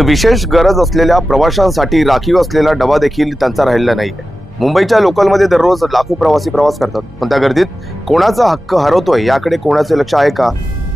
तर विशेष गरज असलेल्या प्रवाशांसाठी राखीव असलेला डबा देखील त्यांचा राहिलेला नाही. मुंबईच्या लोकलमध्ये दररोज लाखो प्रवासी प्रवास करतात. पण त्या गर्दीत कोणाचा हक्क हरवतोय याकडे कोणाचे लक्ष आहे का?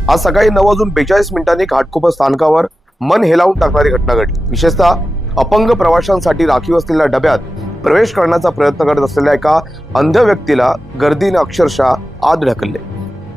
आज सकाळी नऊ वाजून बेचाळीस मिनिटांनी घाटकोपर स्थानकावर मन हेलावून टाकणारी घटना घडली. विशेषतः अपंग प्रवाशांसाठी राखीव असलेल्या डब्यात प्रवेश करण्याचा प्रयत्न करत असलेल्या एका अंध व्यक्तीला गर्दीने अक्षरशः आत ढकलले.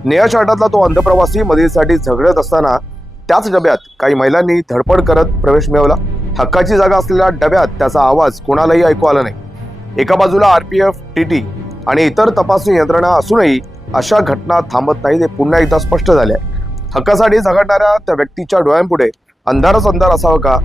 नेहा शाटातला तो अंध प्रवासी मदतीसाठी झगडत असताना त्याच डब्यात काही महिलांनी धडपड करत प्रवेश मिळवला. हक्काची जागा असलेल्या डब्यात त्याचा आवाज कोणालाही ऐकू आला नाही. एका बाजूला आरपीएफ टीटी आणि इतर तपासणी यंत्रणा असूनही अशा घटना थांबत नाही ते पुन्हा एकदा स्पष्ट झाले हक्कासाठी झगडणाऱ्या त्या व्यक्तीच्या डोळ्यांपुढे अंधारच अंधार असावं का?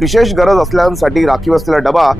विशेष गरज असल्यासाठी राखीव असलेला डबा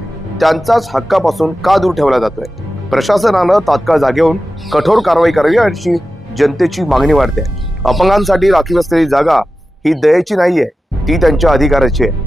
त्यांचाच हक्कापासून का दूर ठेवला जातोय? प्रशासनानं तात्काळ जागे कठोर कारवाई करावी अशी जनतेची मागणी वाढते. अपंगांसाठी राखीव असलेली जागा ही दयेची नाहीये ती त्यांच्या अधिकाराची आहे.